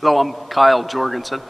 Hello, I'm Kyle Jorgenson.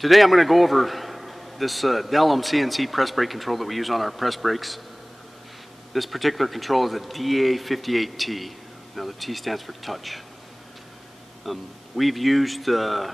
Today I'm going to go over this uh, CNC press brake control that we use on our press brakes. This particular control is a DA58T. Now the T stands for touch. Um, we've used uh,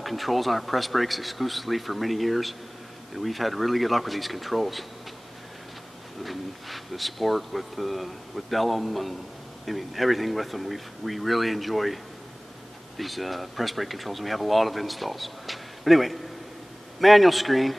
controls on our press brakes exclusively for many years and we've had really good luck with these controls. Um, the sport with, uh, with Delem and I mean everything with them, we've, we really enjoy these uh, press brake controls, and we have a lot of installs. But anyway, manual screen.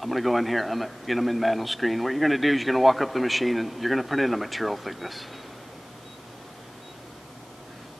I'm going to go in here. I'm going to get them in manual screen. What you're going to do is you're going to walk up the machine and you're going to put in a material thickness.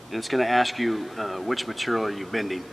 And it's going to ask you uh, which material are you bending.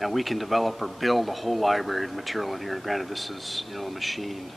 Now we can develop or build a whole library of material in here. Granted, this is you know a machine,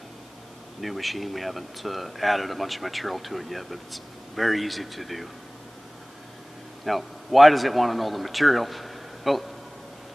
new machine. We haven't uh, added a bunch of material to it yet, but it's very easy to do. Now, why does it want to know the material? Well,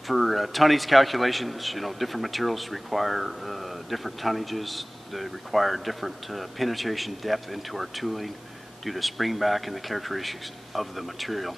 for uh, tonnage calculations, you know, different materials require uh, different tonnages. They require different uh, penetration depth into our tooling due to spring back and the characteristics of the material.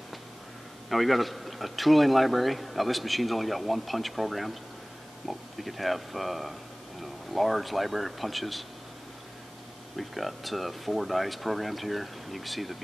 Now we've got a, a tooling library. Now this machine's only got one punch program. Well, you could have uh, you know, large library of punches. We've got uh, four dies programmed here. You can see the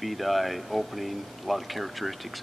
V-die opening, a lot of characteristics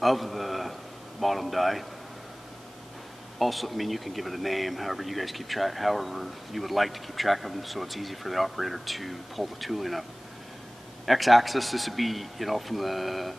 of the bottom die. Also, I mean, you can give it a name, however you guys keep track, however you would like to keep track of them so it's easy for the operator to pull the tooling up. X-axis, this would be, you know, from the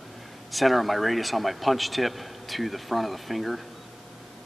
center of my radius on my punch tip to the front of the finger,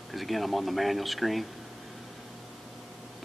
because again, I'm on the manual screen.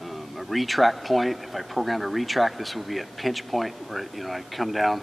Um, a retract point, if I program a retract, this would be at pinch point where, you know, I come down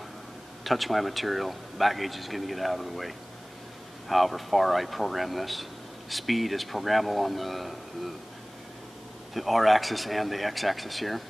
touch my material, back gauge is going to get out of the way. However far I program this. Speed is programmable on the, the, the R axis and the X axis here.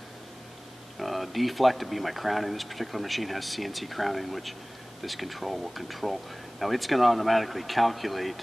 Uh, deflect to be my crowning. This particular machine has CNC crowning, which this control will control. Now it's going to automatically calculate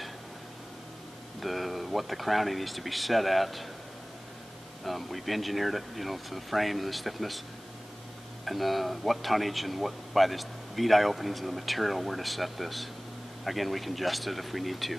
the what the crowning needs to be set at. Um, we've engineered it, you know, to the frame and the stiffness, and uh, what tonnage and what by this V-die openings in the material where to set this. Again, we can adjust it if we need to.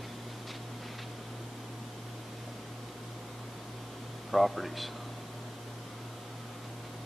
Properties.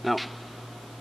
Now,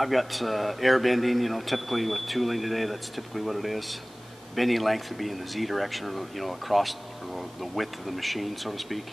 I've got uh, air bending, you know, typically with tooling today, that's typically what it is. Bending length would be in the Z direction, or, you know, across the width of the machine, so to speak.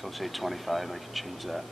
So say 25, I can change that.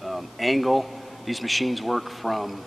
Um, angle, these machines work from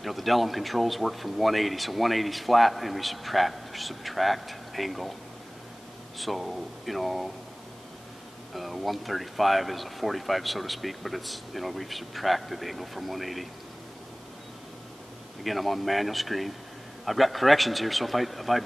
you know, the Delem controls work from 180. So 180 is flat and we subtract, subtract angle. So, you know, uh, 135 is a 45, so to speak, but it's, you know, we've subtracted angle from 180. Again, I'm on manual screen. I've got corrections here, so if I, if I,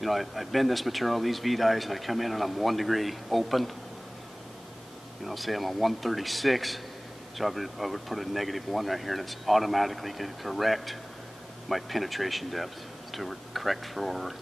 you know, I, I bend this material, these V-dies, and I come in and I'm one degree open, you know, say I'm on 136, so I would, I would put a negative one right here and it's automatically going to correct my penetration depth to correct for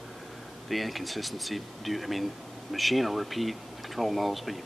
the inconsistency. Do I mean, machine will repeat, control knows, but you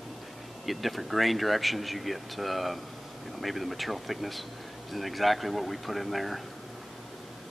get different grain directions, you get, uh, you know, maybe the material thickness isn't exactly what we put in there.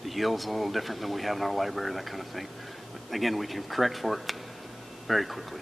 The yield's a little different than we have in our library, that kind of thing. But again, we can correct for it very quickly.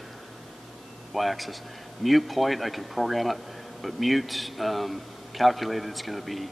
Y-axis. Mute point, I can program it. But mute um, calculated it's going to be,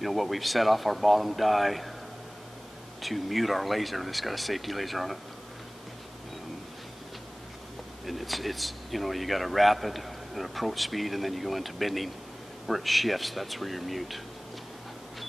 you know, what we've set off our bottom die to mute our laser. This got a safety laser on it. And it's, it's, you know, you got a rapid, an approach speed, and then you go into bending where it shifts. That's where your mute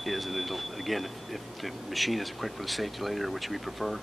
is. And it'll, again, if, if the machine is equipped with a safety laser, which we prefer,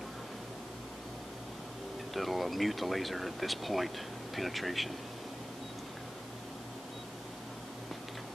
it'll uh, mute the laser at this point, penetration.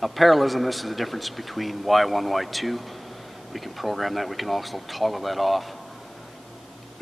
Now parallelism, this is the difference between Y1, Y2. We can program that. We can also toggle that off.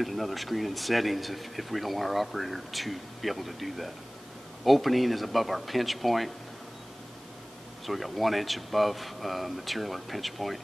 Hit another screen in settings if, if we don't want our operator to be able to do that. Opening is above our pinch point. So we got one inch above uh, material or pinch point.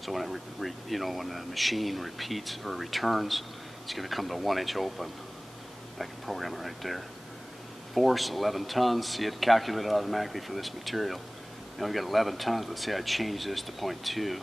So when it, you know, when the machine repeats or returns, it's going to come to one inch open. I can program it right there. force, 11 tons. See, it calculated automatically for this material. Now we've got 11 tons. Let's say I change this to 0.2.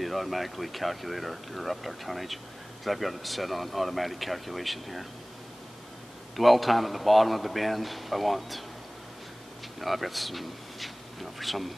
See, it automatically calculated our, or upped our tonnage. Because I've got it set on automatic calculation here. Dwell time at the bottom of the bend, I want, you know, I've got some, you know, for some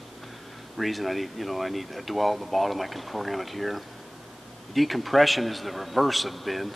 reason I need, you know, I need a dwell at the bottom, I can program it here. Decompression is the reverse of bend.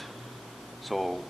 So,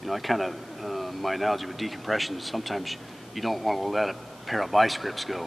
you know, I kind of, uh, my analogy with decompression is sometimes you don't want to let a pair of vice grips go.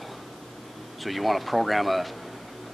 So you want to program a,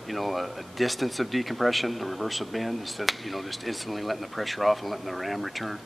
you know, a, a distance of decompression, the reverse of bend, instead of, you know, just instantly letting the pressure off and letting the ram return.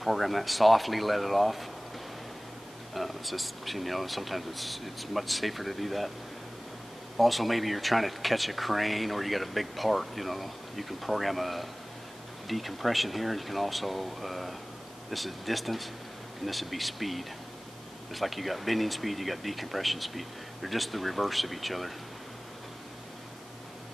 Program that softly, let it off. Uh, it's just, you know, sometimes it's, it's much safer to do that. Also, maybe you're trying to catch a crane or you got a big part, you know, you can program a decompression here. And you can also, uh, this is distance and this would be speed. It's like you got bending speed, you got decompression speed. They're just the reverse of each other.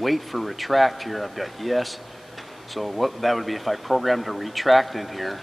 Wait for retract here, I've got yes. So what that would be if I programmed a retract in here,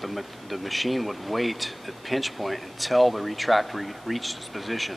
the, ma the machine would wait at pinch point until the retract re reached its position.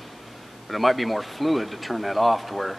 But it might be more fluid to turn that off to where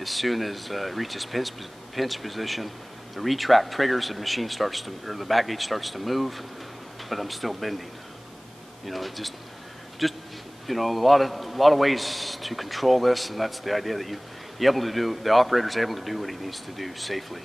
as soon as uh, it reaches pinch, pinch position, the retract triggers, the machine starts to, or the back gauge starts to move, but I'm still bending. You know, it just, just, you know, a lot of, a lot of ways to control this, and that's the idea that you able to do, the operator's able to do what he needs to do safely.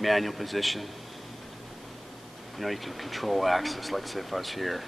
Manual position. You know, you can control axis, like say if I was here.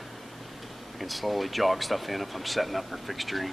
I can slowly jog stuff in if I'm setting up or fixturing.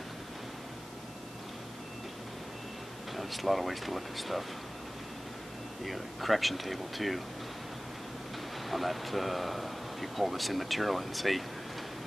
You know, just a lot of ways to look at stuff. You got a correction table too. On that, uh, if you pull this in material and say,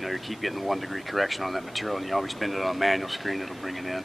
you know, you keep getting one degree correction on that material and you always bend it on a manual screen, it'll bring it in.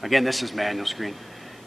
Again, this is manual screen.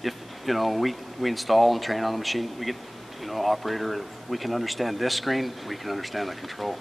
If, you know, we, we install and train on the machine, we get, you know, operator, if we can understand this screen, we can understand the control.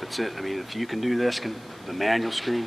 That's it. I mean, if you can do this, can, the manual screen,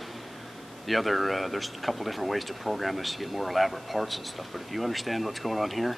the other, uh, there's a couple different ways to program this to get more elaborate parts and stuff, but if you understand what's going on here,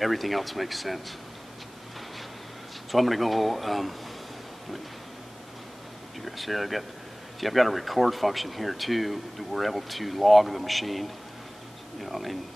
everything else makes sense. So I'm going to go, um, guys see, I've got, see, I've got a record function here too, we're able to log the machine, you know, and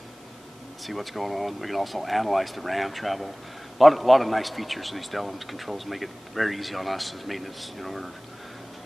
see what's going on. We can also analyze the RAM travel. A lot of, a lot of nice features of these Delems controls make it very easy on us as maintenance, you know, or,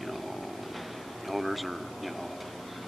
you know, owners or, you know,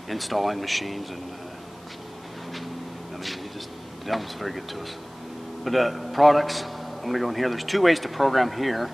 installing machines and, uh, I mean, it just, Delem's very good to us. But uh, products, I'm gonna go in here. There's two ways to program here.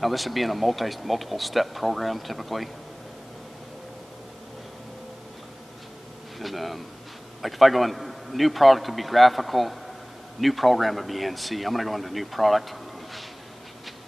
Now this would be in a multi, multiple step program typically. And um, like if I go in, new product would be graphical, new program would be NC. I'm gonna go into new product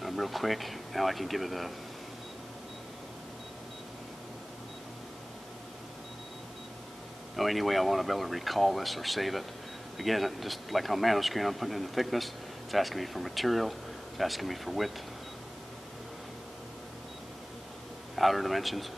um, real quick. Now I can give it a, oh, any way I want to be able to recall this or save it. Again, just like on manual screen, I'm putting in the thickness. It's asking me for material. It's asking me for width. Outer dimensions.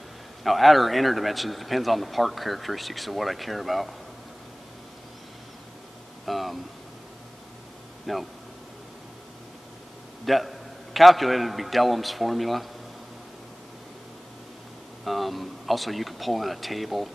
Now, outer inner dimensions depends on the part characteristics of what I care about. Um, now, calculated would be Delem's formula. Um, also, you could pull in a table.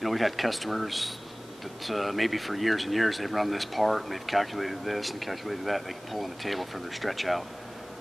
You know, we've had customers that uh, maybe for years and years they've run this part and they've calculated this and calculated that. They can pull in a table for their stretch out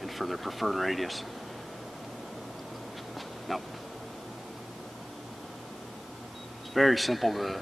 and for their preferred radius. Now, it's very simple to,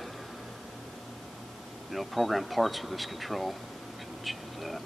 you know, program parts for this control. Choose that.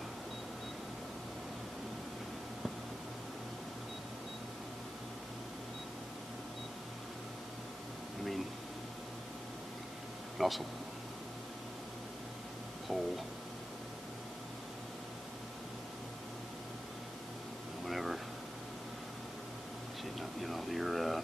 I mean, you can also pull whatever. See, you know, you're uh,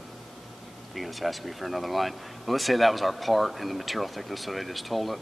it's asking me for another line. But let's say that was our part and the material thickness that I just told it.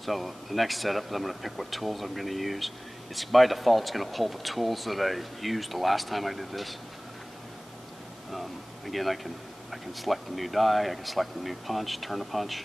So the next setup, I'm going to pick what tools I'm going to use. It's by default, it's going to pull the tools that I used the last time I did this. Um, again, I can I can select a new die, I can select a new punch, turn a punch,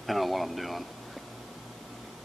depending on what I'm doing.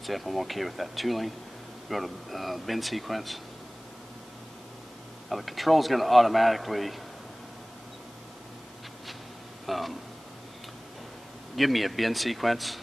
say if I'm okay with that tooling, go to uh, bin sequence. Now the control is going to automatically um, give me a bin sequence.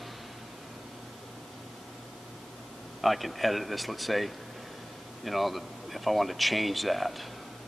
I can edit this, let's say, you know, the, if I want to change that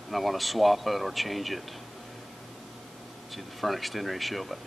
and I want to swap it or change it. See the front extend ratio, but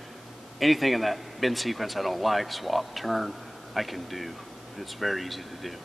anything in that bin sequence I don't like, swap, turn, I can do. It's very easy to do.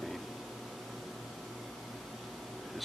See?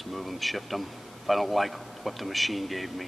Just move them, shift them. If I don't like what the machine gave me.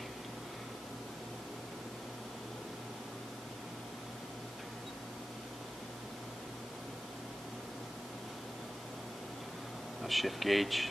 I'll shift gauge.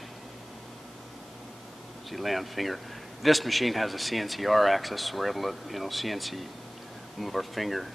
See lay on finger. This machine has a CNC R axis, so we're able to, you know, CNC move our finger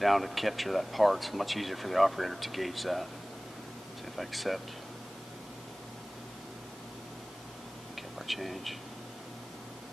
down to capture that part. It's much easier for the operator to gauge that. See if I accept. Our change.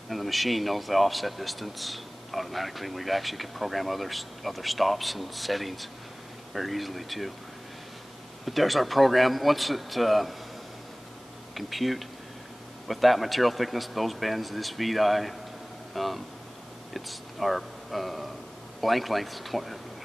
And the machine knows the offset distance automatically. We actually can program other, other stops and settings very easily too. But there's our program. Once it uh, compute with that material thickness, those bends, this V die, um, it's our uh, blank length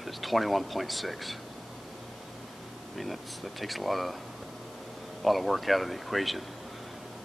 is 21.6. I mean, that's, that takes a lot of, a lot of work out of the equation.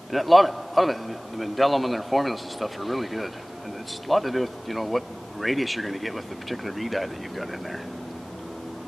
And a lot of, a lot of the Mendelum and their formulas and stuff are really good. And it's a lot to do with, you know, what radius you're going to get with the particular V die that you've got in there.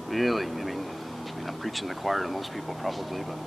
Really, I mean, I mean, I'm preaching the choir to most people probably, but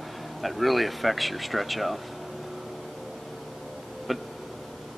that really affects your stretch out. But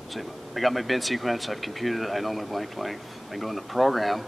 see, I got my bin sequence, I've computed it, I know my blank length. I go into program.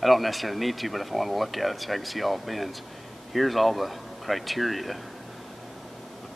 I don't necessarily need to, but if I want to look at it so I can see all bins, here's all the criteria.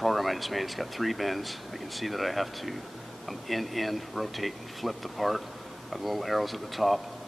Program I just made, it's got three bins. I can see that I have to um, in, in, rotate, and flip the part. I have little arrows at the top.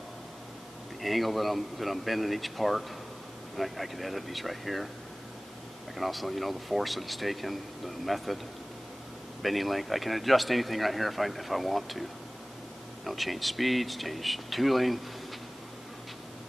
The angle that I'm, that I'm bending each part, and I, I edit these right here. I can also, you know, the force that it's taken, the method, bending length. I can adjust anything right here if I, if I want to. You know, change speeds, change tooling.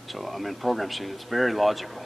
So I'm in program scene. It's very logical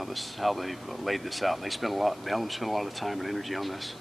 how this how they've laid this out. They spent a lot. They spent a lot of time and energy on this.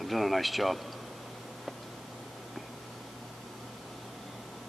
I've done a nice job.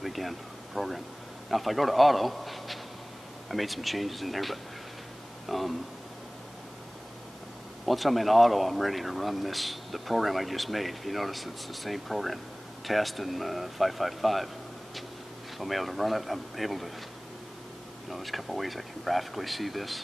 Again, program. Now if I go to auto, I made some changes in there, but um, once I'm in auto, I'm ready to run this, the program I just made. If you notice, it's the same program, test and uh, 555. So I'm able to run it. I'm able to, you know, there's a couple ways I can graphically see this.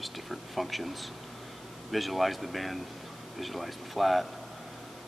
Just different functions. Visualize the bend, visualize the flat,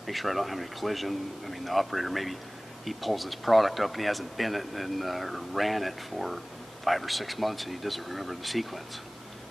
make sure I don't have any collision. I mean, the operator maybe he pulls this product up and he hasn't been it and uh, ran it for five or six months and he doesn't remember the sequence.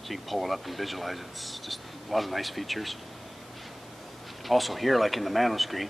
So you can pull it up and visualize it. It's just a lot of nice features. Also here, like in the Mano screen,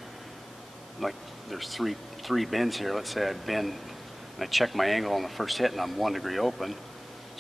like there's three three bends here. Let's say I bend and I check my angle on the first hit and I'm one degree open.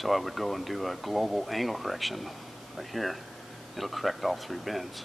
So I would go and do a global angle correction right here. It'll correct all three bends.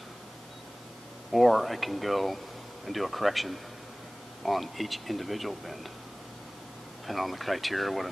Or I can go and do a correction on each individual bend, depending on the criteria. What,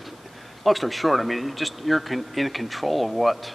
long story short, I mean, you just you're con in control of what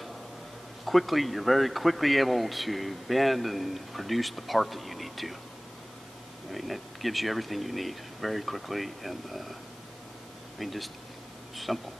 quickly you're very quickly able to bend and produce the part that you need to. I mean, it gives you everything you need very quickly, and uh, I mean, just simple.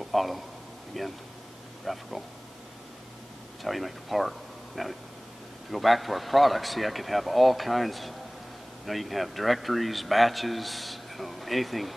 So auto, again, graphical. That's how you make a part. Now, to go back to our products, see, I could have all kinds, you know, you can have directories, batches, you know, anything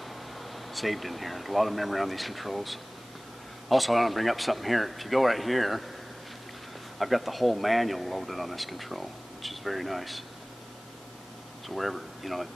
saved in here. There's a lot of memory on these controls. Also, I want to bring up something here. If you go right here, I've got the whole manual loaded on this control, which is very nice. So wherever, you know, it,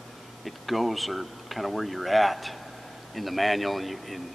it goes or kind of where you're at in the manual you, in,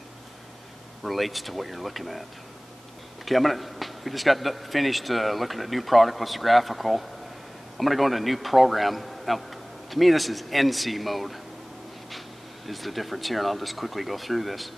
relates to what you're looking at. Okay, I'm gonna, we just got finished uh, looking at new product, what's the graphical. I'm gonna go into a new program. Now, to me, this is NC mode is the difference here, and I'll just quickly go through this.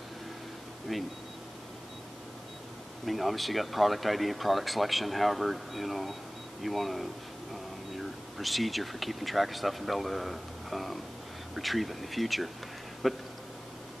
I mean, I mean, obviously you got product ID and product selection, however, you know, you want to, um, your procedure for keeping track of stuff and be able to um, retrieve it in the future. But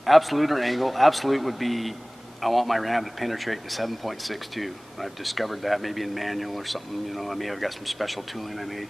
absolute or angle, absolute would be, I want my RAM to penetrate to 7.62. I've discovered that maybe in manual or something, you know, I may have got some special tooling I made,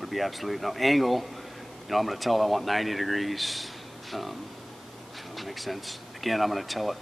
would be absolute. Now angle, you know, I'm gonna tell it I want 90 degrees. Um, that makes sense. Again, I'm gonna tell it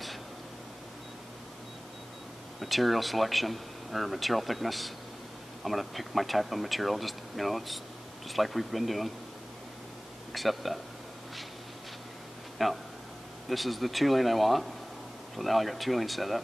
material selection or material thickness. I'm gonna pick my type of material, just, you know, it's just like we've been doing. Accept that. Now, this is the tooling I want. So now I got tooling set up.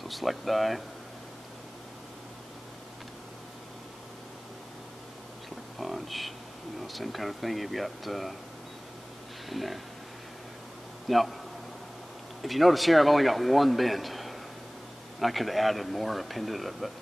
So select die. Select punch, you know, same kind of thing you've got uh, in there. Now, if you notice here, I've only got one bend. I could have added more or appended it, but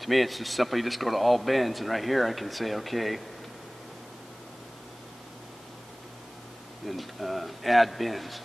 to me, it's just simply just go to all bends, and right here I can say, okay, and uh, add bends.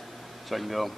So I can go.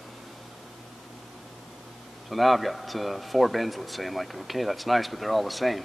So now I've got uh, four bins, let's say. I'm like, okay, that's nice, but they're all the same.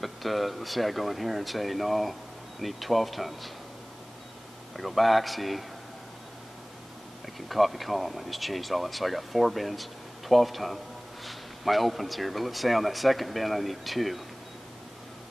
But uh, let's say I go in here and say, no, I need 12 tons. I go back, see, I can copy column. I just changed all that. So I got four bins, 12 ton. My opens here, but let's say on that second bin I need two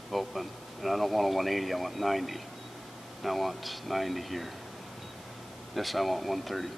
open. And I don't want a 180, I want 90. And I want 90 here. This I want 130.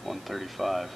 Oops. 135.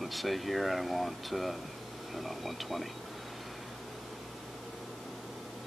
Let's say here I want, uh, I don't know, 120.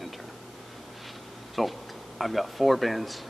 Enter. So I've got four bins.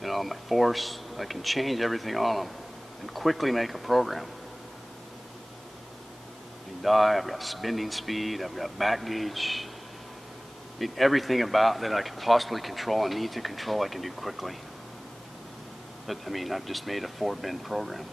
You know, my force, I can change everything on them and quickly make a program. Die, I've got bending speed, I've got back gauge. I mean, everything about that I can possibly control and need to control, I can do quickly. But I mean, I've just made a four bend program.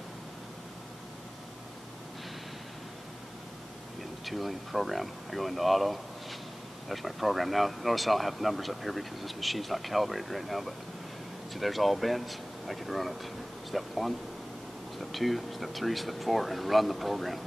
In the tooling program, I go into auto. There's my program. Now, notice I don't have numbers up here because this machine's not calibrated right now, but see there's all bends. I could run it step one, step two, step three, step four, and run the program.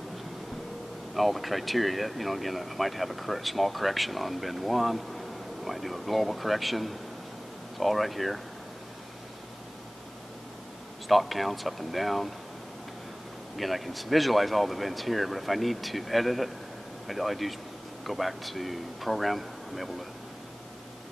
All the criteria, you know, again, I might have a small correction on bend one. I might do a global correction. It's all right here. Stock counts up and down. Again, I can visualize all the bends here, but if I need to edit it, I do, I do go back to program. I'm able to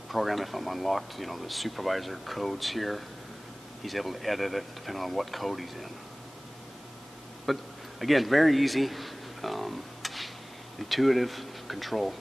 program if I'm unlocked, you know, the supervisor codes here. He's able to edit it depending on what code he's in. But again, very easy, um, intuitive control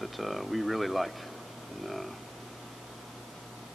that uh, we really like. And, uh,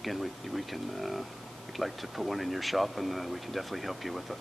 again, we, we can, uh, we'd like to put one in your shop and uh, we can definitely help you with it.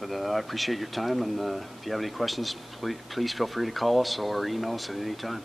But uh, I appreciate your time, and uh, if you have any questions, please, please feel free to call us or email us at any time.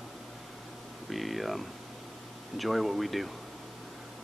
We um, enjoy what we do,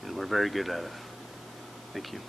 and we're very good at it. Thank you.